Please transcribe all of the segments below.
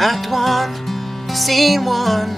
Act one, scene one,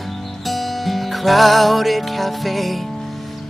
a crowded cafe.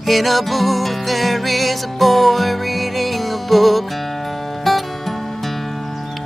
In a booth, there is a boy reading a book.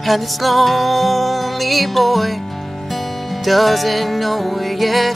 And this lonely boy doesn't know it yet,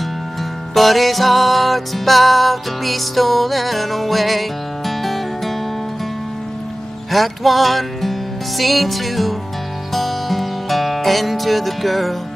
but his heart's about to be stolen away. Act one, scene two. Enter the girl,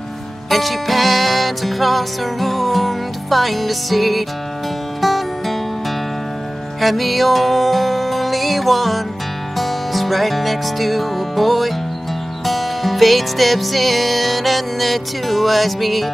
and she pants across the room to find a seat. And the only one is right next to a boy. Fate steps in, and the two eyes meet.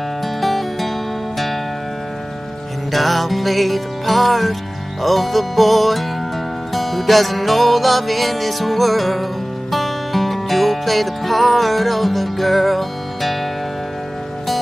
And I'll play the part of the boy who doesn't know love in this world. And you'll play the part of the girl.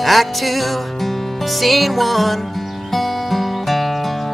Act two, scene one.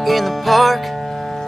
In the park,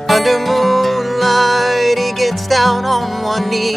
under moonlight, he gets down on one knee.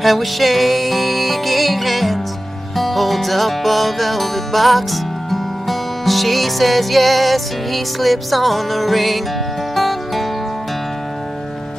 And with shaking hands, holds up a velvet box. She says yes, and he slips on the ring.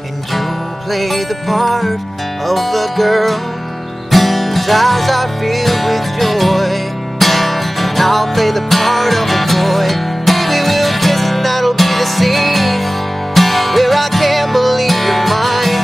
And you play the part of the girl whose eyes are filled joy. And I'll play the part of the boy. Maybe we'll kiss, and that'll be the scene where I can't believe you're mine.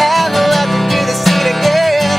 And we'll have to do the scene again.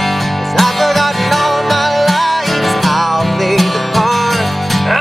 Cause I've forgotten all my lines. I'll play the part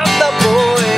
of the boy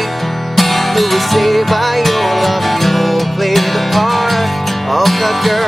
who was saved by your love. You'll play the part of the girl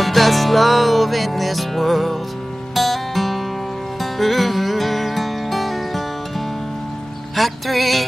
the best love in this world. Mhm. Act three,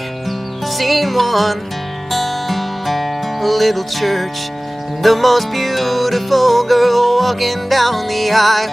scene one. A little church, and the most beautiful girl walking down the aisle.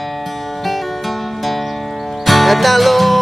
And that lonely